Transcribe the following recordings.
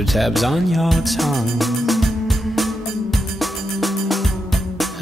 two tabs on your tongue.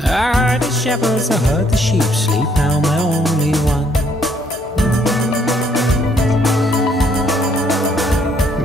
I heard the shepherds, I heard the sheep sleep, now my only one.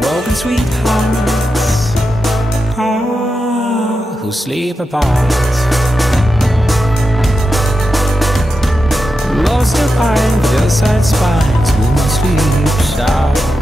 Broken sweethearts, ah, who sleep apart. Most of pine, hillside spines, moon sleeps out.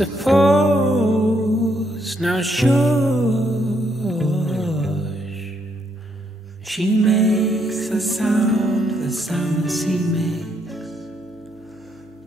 Most of pose, now shush. She makes a sound, the sound she makes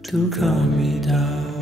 to calm me down.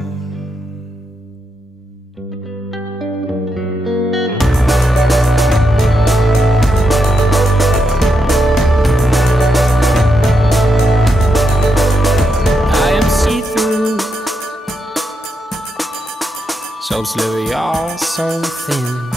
So slippery, are so thin.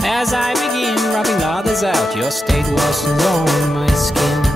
As I begin rubbing others out, your state worsens on my skin.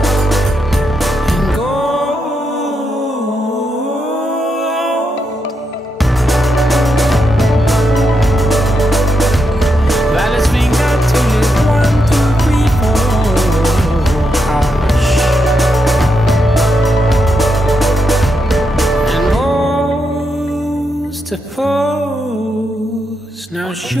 Most to pose now shush.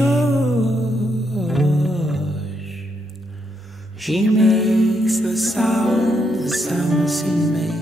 She makes the sound, the sound she makes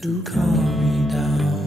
to calm me down.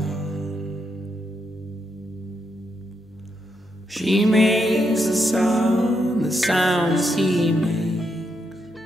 She makes the sound, the sound she makes.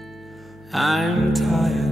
I'm tired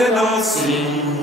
She makes the